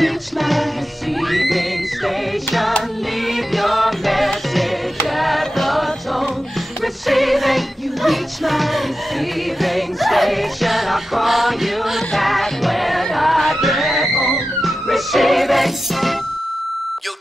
reach my receiving station. Leave your message at the tone. Receiving, you reach my receiving station.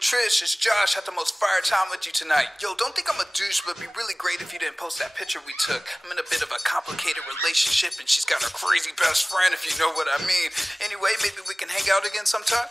Trish, it's Josh. Had the most fire time with you tonight. Yo, don't think I'm a douche, but it'd be really great if you didn't post that picture we took. I'm in a bit of a complicated relationship, and she's got her crazy best friend, if you know what I mean. Anyway, maybe we can hang out again sometime?